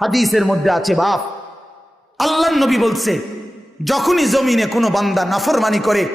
হাদিসের মধ্যে আছে, বাপ। আল্লাহ নবী বলছে, যখনই জমিনে কোনো বান্দা নাফরমানি করে,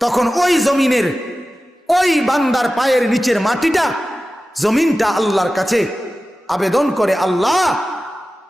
তখন ওই জমিনের ওই বান্দার পায়ের নিচের মাটিটা জমিনটা আল্লাহর কাছে আবেদন করে, আল্লাহ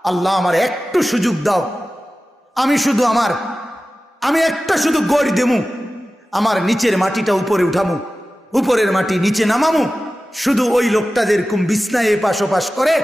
আল্লাহ আমার একটু সুযোগ দাও। আমি শুধু আমার, আমি একটা শুধু গড় দেমু। আমার নিচের মাটিটা উপরে উঠামু। উপরের মাটি নিচে নামামু। শুধু ওই লোকটা যেরকম বিছনায় এপাশ ওপাশ করে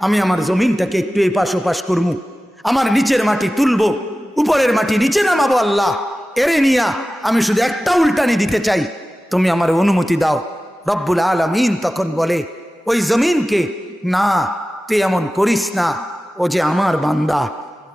আমি আমার জমিনটাকে একটু এপাশ ওপাশ করব আমার নিচের মাটি তুলবো, উপরের মাটি নিচে নামাবো আল্লাহ। এরে নিয়া আমি শুধু একটা উল্টানি দিতে চাই। তুমি আমার অনুমতি দাও। রব্বুল আলমিন তখন বলে, ওই জমিনকে না, তুই এমন করিস না। ও যে আমার বান্দা।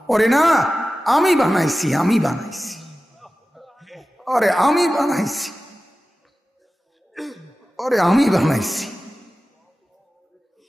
ওরে না, আমি বানাইছি আমি বানাইছি। আরে আমি বানাইছি। আরে আমি বানাইছি।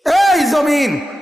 এই জমিন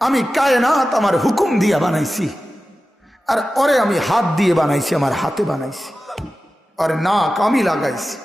আমি কায়নাত আমার হুকুম দিয়ে বানাইছি। আর ওরে আমি হাত দিয়ে বানাইছি, আমার হাতে বানাইছি। আর নাক আমি লাগাইছি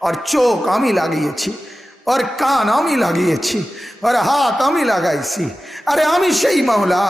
আর চোখ আমি লাগিয়েছি আর কান আমি লাগিয়েছি আর হাত আমি লাগাইছি। আরে আমি সেই মাওলা,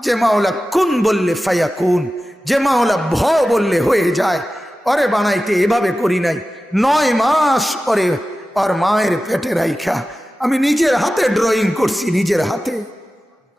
যে মাওলা কুন বললে ফায়া কুন যে মাওলা ভ বললে হয়ে যায়। অরে বানাইতে এভাবে করি নাই, নয় মাস পরে আর মায়ের পেটে রাইখা। আমি নিজের হাতে ড্রয়িং করছি, নিজের হাতে।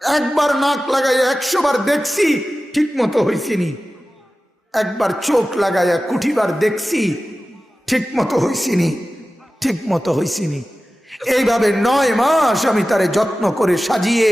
একবার নাক লাগাই একশো বার দেখছি ঠিক মতো হয়েছিনি একবার চোখ লাগাইয়া কুঠিবার দেখছি ঠিক মতো হয়েছিনি ঠিক মতো হয়েছিনি এইভাবে নয় মাস আমি তারে যত্ন করে সাজিয়ে,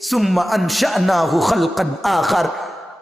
সুম্মা আনশানাহু খালকান আখার,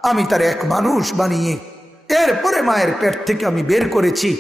আমি তার এক মানুষ বানিয়ে, এরপরে মায়ের পেট থেকে আমি বের করেছি,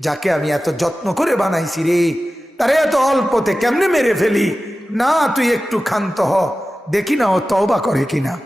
যাকে আমি এত যত্ন করে বানাইছি রে। তারে এত অল্পতে কেমনে মেরে ফেলি? না, তুই একটু ক্ষান্ত হ। দেখি না ও তওবা করে কিনা।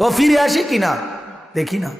ও ফিরে আসে কিনা? দেখি না।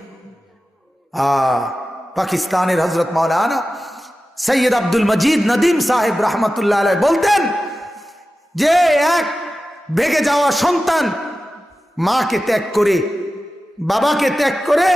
পাকিস্তানের হজরত মৌলানা সৈয়দ আব্দুল মজিদ নদীম সাহেব রহমতুল্লাহ আলাই বলতেন যে, এক ভেগে যাওয়া সন্তান মাকে ত্যাগ করে, বাবাকে ত্যাগ করে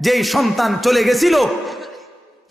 যেই সন্তান চলে গেছিল,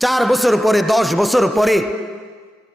চার বছর পরে, দশ বছর পরে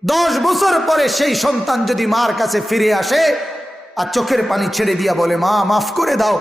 দশ বছর পরে সেই সন্তান যদি মার কাছে ফিরে আসে আর চোখের পানি ছেড়ে দিয়া বলে, মা, মাফ করে দাও,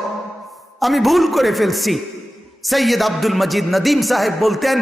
আমি ভুল করে ফেলছি। সৈয়দ আব্দুল মজিদ নদীম সাহেব বলতেন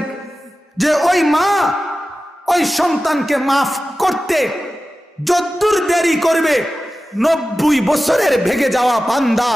যে, ওই মা, ওই সন্তানকে মাফ করতে যদ্দূর দেরি করবে, নব্বই বছরের ভেগে যাওয়া পান্দা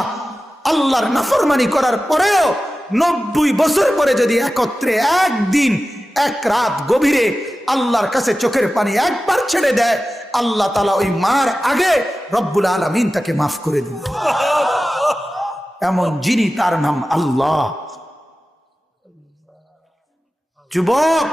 আল্লাহর নাফরমানি করার পরেও নব্বই বছর পরে যদি একত্রে একদিন, এক রাত গভীরে আল্লাহর কাছে চোখের পানি একবার ছেড়ে দেয়, আল্লাহ তালা ওই মার আগে রব্বুল আলমিন তাকে মাফ করে দিল। এমন যিনি তার নাম আল্লাহ। যুবক,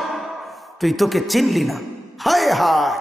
তুই তোকে চিনলি না। হায় হায়।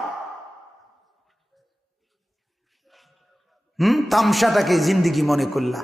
হুম, তামসাটাকে জিন্দিগি মনে করলা।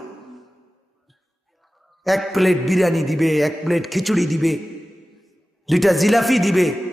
এক প্লেট বিরিয়ানি দিবে, এক প্লেট খিচুড়ি দিবে, দুইটা জিলাফি দিবে।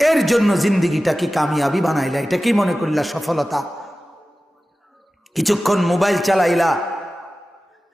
এর জন্য জিন্দিগিটাকে কামিয়াবি বানাইলা? এটা কি মনে করলা সফলতা? কিছুক্ষণ মোবাইল চালাইলা,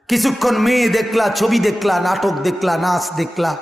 কিছুক্ষণ মেয়ে দেখলা, ছবি দেখলা, নাটক দেখলা, নাচ দেখলা,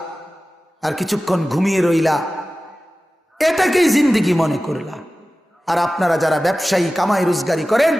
আর কিছুক্ষণ ঘুমিয়ে রইলা। এটাকেই জিন্দিগি মনে করলা। আর আপনারা যারা ব্যবসায়ী, কামাই, রোজগারি করেন,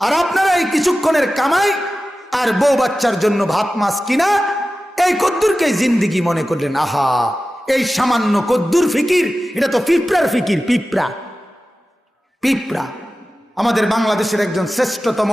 আর আপনারা এই কিছুক্ষণের কামাই আর বউ বাচ্চার জন্য ভাত, মাছ কিনা, এই কদ্দুরকেই জিন্দিগি মনে করলেন, আহা! এই সামান্য কদ্দুর ফিকির, এটা তো পিঁপড়ার ফিকির, পিঁপড়া। পিঁপড়া। আমাদের বাংলাদেশের একজন শ্রেষ্ঠতম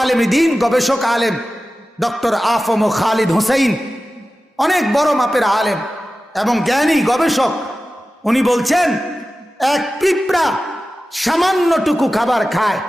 আলেম দিন গবেষক আলেম, ডক্টর আফম খালিদ হোসাইন, অনেক বড় মাপের আলেম এবং জ্ঞানী গবেষক। উনি বলছেন, এক পিঁপড়া সামান্যটুকু খাবার খায়।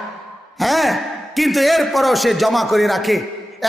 হ্যাঁ কিন্তু এরপরও সে জমা করে রাখে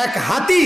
এক হাতি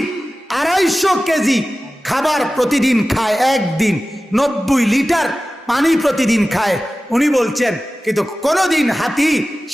আড়াইশো কেজি খাবার প্রতিদিন খায়, একদিন। নব্বই লিটার পানি প্রতিদিন খায়। উনি বলছেন, কিন্তু কোনোদিন হাতি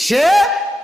সে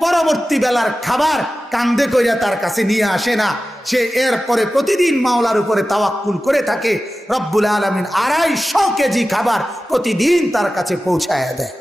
পরবর্তী বেলার খাবার কান্দে করিয়া তার কাছে নিয়ে আসে না। সে এরপরে প্রতিদিন মাওলার উপরে তাওয়াক্কুল করে থাকে। রব্বুল আলমিন আড়াইশো কেজি খাবার প্রতিদিন তার কাছে পৌঁছায় দেয়।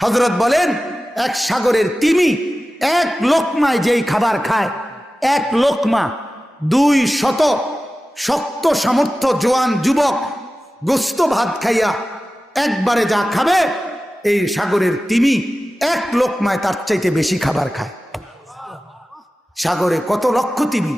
হজরত বলেন, এক সাগরের তিমি, এক লোকমায় যেই খাবার খায়, এক লোকমা দুই শত শক্ত সামর্থ্য জোয়ান যুবক গোস্ত ভাত খাইয়া একবারে যা খাবে, এই সাগরের তিমি এক লোকমায় তার চাইতে বেশি খাবার খায়। সাগরে কত লক্ষ তিমি,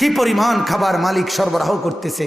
কি পরিমাণ খাবার মালিক সরবরাহ করতেছে,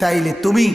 তাইলে তুমি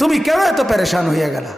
তুমি কেন এত পেরেশান হইয়া গেলা?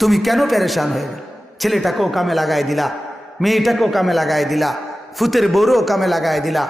তুমি কেন পেরেশান হয়ে গেল? ছেলেটাকেও কামে লাগাই দিলা, মেয়েটাকেও কামে লাগাই দিলা, ফুতের বউরও কামে লাগাই দিলা,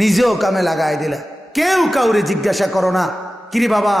নিজেও কামে লাগাই দিলা। কেউ কাউরে জিজ্ঞাসা করো না। কিরে বাবা,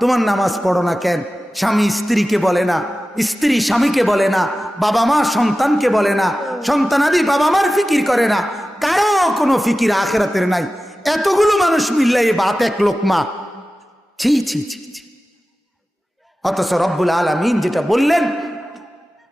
তোমার নামাজ পড়ো না কেন? স্বামী স্ত্রীকে বলে না, স্ত্রী স্বামীকে বলে না, বাবা মা সন্তানকে বলে না, সন্তানাদি বাবা মার ফিকির করে না। কারও কোনো ফিকির আখেরাতের নাই। এতগুলো মানুষ মিললে বাত এক লোকমা। ছি ছি ছি ছি। অথচ রব্বুল আলমিন যেটা বললেন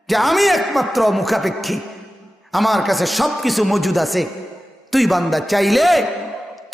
যে আমি একমাত্র মুখাপেক্ষী। আমার কাছে সব কিছু মজুদ আছে। তুই বান্দা চাইলে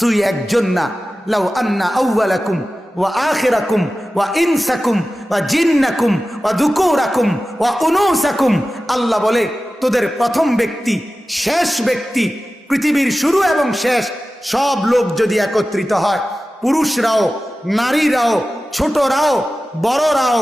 তুই একজন না। লাউ আন্না আউ্বালাকুম ওয়া আখিরাকুম ওয়া ইনসাকুম ওয়া জিন্নাকুম ওয়া দুকুরাকুম ওয়া উনুসাকুম। আল্লাহ বলে, তোদের প্রথম ব্যক্তি, শেষ ব্যক্তি, পৃথিবীর শুরু এবং শেষ, সব লোক যদি একত্রিত হয়, পুরুষরাও, নারীরাও, ছোটরাও, বড়রাও,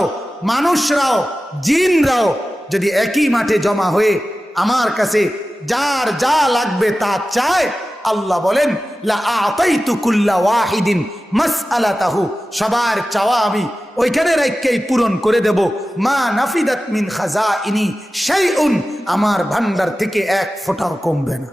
মানুষরাও, জিনরাও যদি একই মাঠে জমা হয়ে আমার কাছে যার যা লাগবে তা চায় আল্লাহ বলেন সবার চাওয়া আমি ওইখানে রাইকেই পূরণ করে দেব। মা নাফিদাত মিন খাজাইনি শাইউন। আমার ভান্ডার থেকে এক ফোঁটাও কমবে না।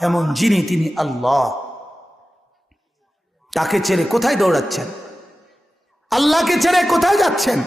এমন যিনি তিনি আল্লাহ। তাকে ছেড়ে কোথায় দৌড়াচ্ছেন? আল্লাহকে ছেড়ে কোথায় যাচ্ছেন?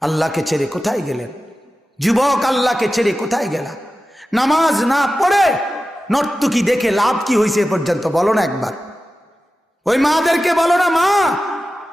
আল্লাহকে ছেড়ে কোথায় গেলেন? যুবক আল্লাহকে ছেড়ে কোথায় গেলা? নামাজ না পড়ে নর্তকি দেখে লাভ কি হয়েছে এ পর্যন্ত বলো না একবার। ওই মাদেরকে বলো না, মা,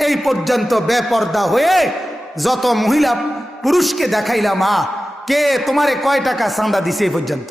এই পর্যন্ত বেপর্দা হয়ে যত মহিলা পুরুষকে দেখাইলা, মা, কে তোমারে কয় টাকা চাঁদা দিছে এই পর্যন্ত?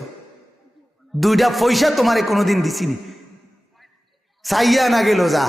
দুইটা পয়সা তোমারে কোনোদিন দিছিনি। সাইয়া না গেল যা।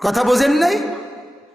কথা বোঝেন নাই?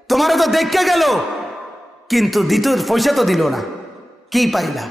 তোমারও তো দেখে গেল, কিন্তু দ্বিতীয় পয়সা তো দিল না। কি পাইলা?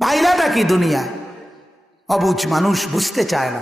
পাইলাটা কি দুনিয়ায়? অবুজ মানুষ বুঝতে চায় না।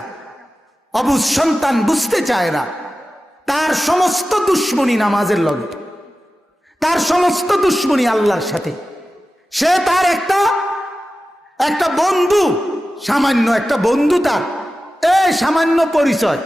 অবুজ সন্তান বুঝতে চায় না। তার সমস্ত দুশ্মনী নামাজের লগে। তার সমস্ত দুশ্মনী আল্লাহর সাথে। সে তার একটা একটা বন্ধু, সামান্য একটা বন্ধু তার। এই সামান্য পরিচয়।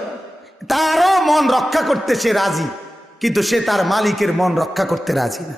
তারও মন রক্ষা করতে সে রাজি। কিন্তু সে তার মালিকের মন রক্ষা করতে রাজি না।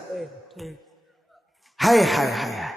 হায় হায় হায় হায়।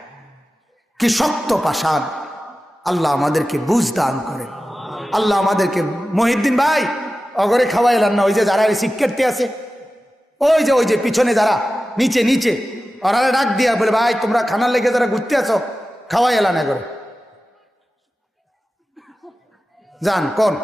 কি শক্ত পাষাণ। আল্লাহ আমাদেরকে বুঝ দান করে। আল্লাহ আমাদেরকে মহিদ্দিন ভাই, অগরে খাওয়াই এলাম না, ওই যে যারা শিক্ষার্থী আছে, ওই যে ওই যে পিছনে যারা, নিচে নিচে ওরা ডাক দিয়া বলে, ভাই, তোমরা খানার লেগে যারা ঘুরতে আছো খাওয়াই এলাম না করে যান, কোন?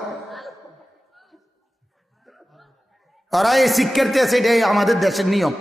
ওরা এই শিক্ষার্থী আছে, এটাই আমাদের দেশের নিয়ম।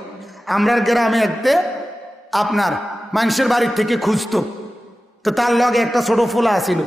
আমরা গ্রামে একতে আপনার মানুষের বাড়ির থেকে খুঁজতো। তো তার লগে একটা ছোট ফোলা আসিল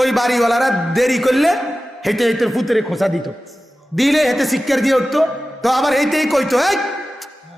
ওই বাড়িওয়ালারা দেরি করলে হেঁটে হেঁটে ফুতেরে খোঁচা দিত। দিলে হেঁটে শিক্ষার দিয়ে উঠতো। তো আবার হেঁটেই কইতো, এই,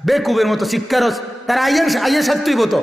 বেকুবের মতো শিক্ষার তার আইয়ের আইয়ের সাথেই হতো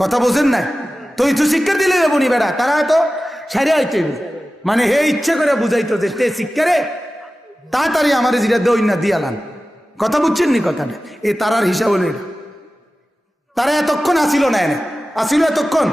কথা বোঝেন নাই? তুই তো শিক্ষা দিলে বনি বেড়া তারা তো সারে আইতে মানে হে ইচ্ছে করে বুঝাইতো যে তে শিক্ষারে তাড়াতাড়ি আমার যেটা দই না দিয়ালান কথা বুঝছেন নি কথাটা? এ তারার হিসাব হলো তারা এতক্ষণ আসিল না এনে। আসিল এতক্ষণ।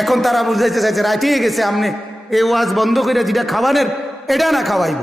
এখন তারা বুঝাইতে চাইছে রাইটিয়ে গেছে আমনে। এ ওয়াজ বন্ধ করে যেটা খাওয়ানের, এটা না খাওয়াইব।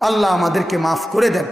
আল্লাহ আমাদেরকে মাফ করে দেন।